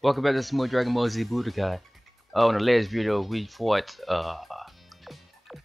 Welcome back to some more Dragon Ball Z Budokai. Oh, in the last video we fought, uh,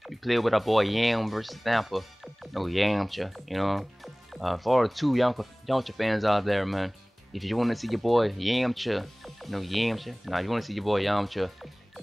we played with our boy Yam versus Nappa. No Yamcha, you know. Uh, for all the two Yamcha, fans out there, man, if you want to see your boy Yamcha, you know Yamcha, now you want to see your boy Yamcha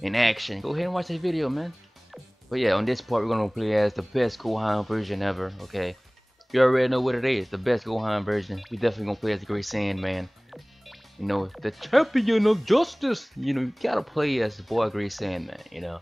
in action, go ahead and watch this video, man. But yeah, on this part we're gonna play as the best Gohan version ever, okay? You already know what it is, the best Gohan version. We definitely gonna play as the Great Saiyaman. You know, the champion of justice. You know, you gotta play as the boy Great Saiyaman, you know.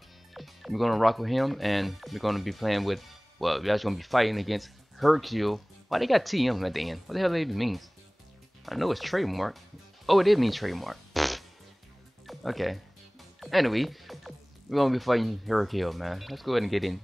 We're gonna rock with him and we're gonna be playing with well, we're actually gonna be fighting against Hercule. Why they got TM at the end? What the hell that even means? I know it's trademark. Oh, it did mean trademark. okay. Anyway, we're gonna be fighting Hercule, man. Let's go ahead and get in.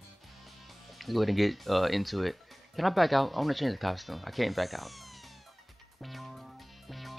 Let's go ahead and get uh, into it. Can I back out? I want to change the costume. I can't back out.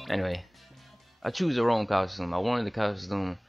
Anyway, I choose the wrong costume. I wanted the costume,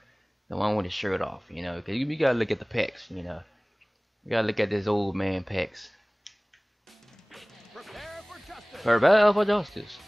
the one with the shirt off, you know, because you, you gotta look at the pecs, you know. You gotta look at this old man pecs. Prepare for justice.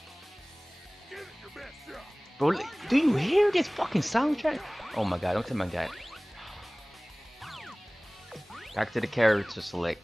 Bro, do you hear this fucking soundtrack? Oh my god, don't tell my guy. Back to the character select.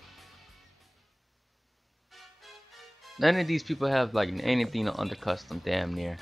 None of these people have like anything under custom, damn near.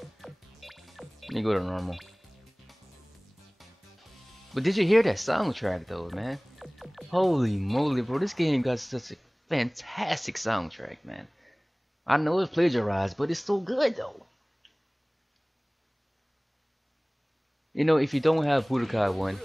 Me go to normal. But did you hear that soundtrack though, man? Holy moly, bro, this game got such a fantastic soundtrack, man. I know it's plagiarized, but it's so good though. You know, if you don't have Budokai 1,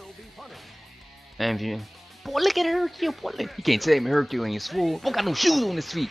and you... Boy, look at Hercule, boy. You can't tell me Hercule ain't swole. Boy got no shoes on his feet.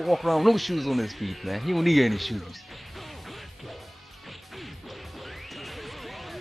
Walk around no shoes on his feet, man. He don't need any shoes.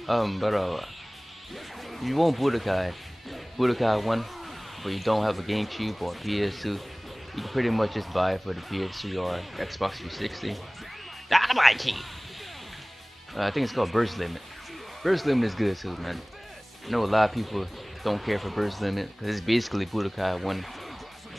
Um, but uh, you want Budokai, Budokai 1, but you don't have a GameCube or PS2, you can pretty much just buy it for the PS3 or Xbox 360. Dynamite key! Uh, I think it's called Burst Limit. Burst Limit is good too, man. I know a lot of people don't care for Burst Limit because it's basically Budokai 1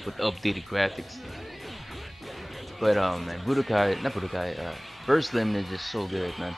with updated graphics. But um, man, Budokai, not Budokai, uh, Burst Limit is just so good, man.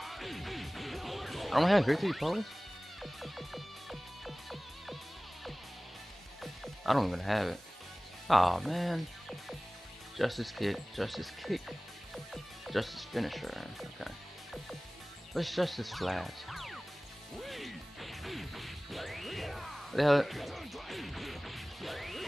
I don't have victory pose. I don't even have it. Oh man. Justice kick, justice kick, justice finisher. Okay. What's justice flash? Hell?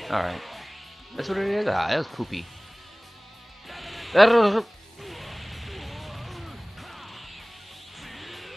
Alright. That's what it is? Ah, that was poopy.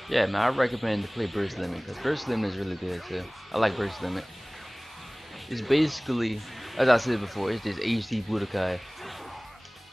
Yeah, man, I recommend to play Burst Limit because Burst Limit is really good too. I like Burst Limit. It's basically, as I said before, it's just HD Budokai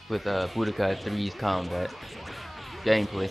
with uh, Budokai 3's combat gameplay.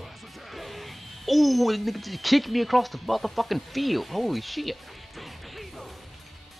Oh, nigga just kicked me across the motherfucking field. Holy shit.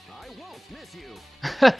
I won't miss you. right.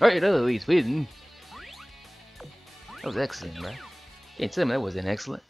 Alright, at least win. That was excellent, bro. Can't tell me that wasn't excellent.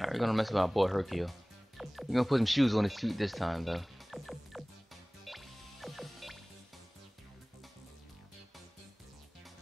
Alright, we're gonna mess with our boy Hercule. We're gonna put some shoes on his feet this time, though.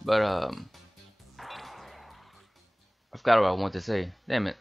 But, um... I forgot what I wanted to say. Damn it.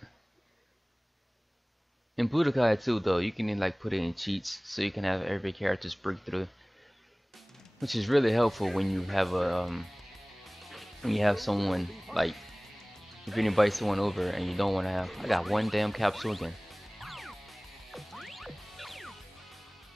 In Budokai 2, though, you can like put it in cheats so you can have every character's breakthrough. Which is really helpful when you have a, um... When you have someone, like... If you invite someone over and you don't want to have... I got one damn capsule again.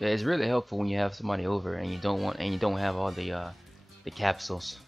Yeah, it's really helpful when you have somebody over and you don't want and you don't have all the uh, the capsules.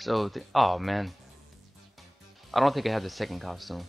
So, the, oh man, I don't think I have the second costume.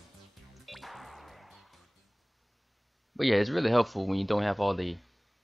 But yeah, it's really helpful when you don't have all the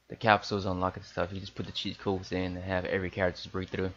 the capsules unlocked and stuff. You just put the cheat codes in and have every character's breakthrough.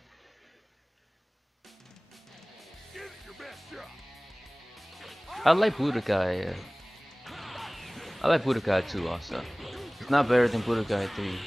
I like Budokai. I like Budokai 2 also. It's not better than Budokai 3,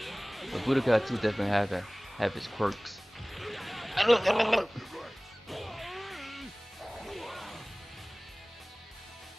but Budokai 2 definitely have a, have its quirks.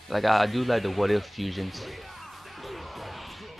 Like I, I do like the what if fusions.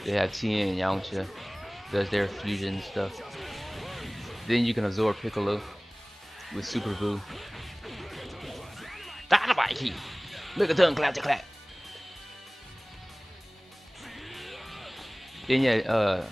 They have Tien and Yamcha does their fusion stuff. Then you can absorb Piccolo. with Super Boo. Dynamite key. Look at them clap to clap. Then yeah, uh,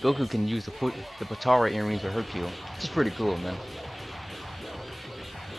Goku can use the the Potara earrings with Hercule, which is pretty cool, man.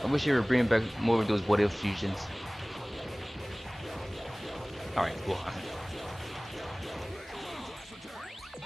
I wish they were bringing back more of those what if fusions. Alright, cool.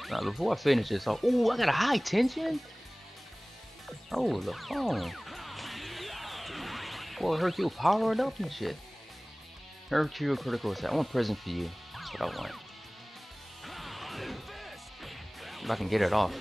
Now before I finish this, oh, ooh, I got a high tension. Oh, the phone. Well, Hercule powered up and shit. Hercule critical attack. I want prison for you. That's what I want. If I can get it off.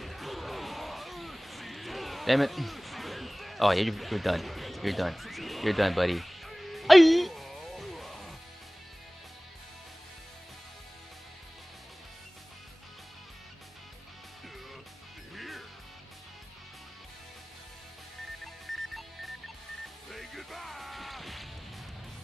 Damn it. Oh, you're, you're done. You're done. You're done, buddy.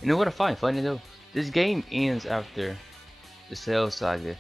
You know what I find funny though? This game ends after the Cell Saga,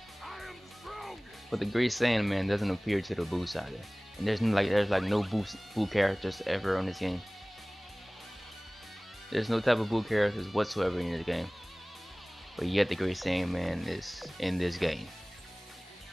but the Great Saiyaman doesn't appear to the Boo Saga. And there's like there's like no Boo, Boo characters ever on this game. There's no type of Boo characters whatsoever in this game. But yet the Great Saiyaman is in this game.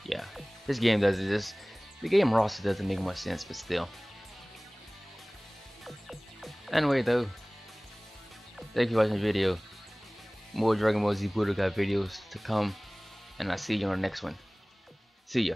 Yeah, this game does. This the game roster doesn't make much sense, but still. Anyway though, thank you for watching the video. More Dragon Ball Z Budokai videos to come, and I'll see you on the next one. See ya.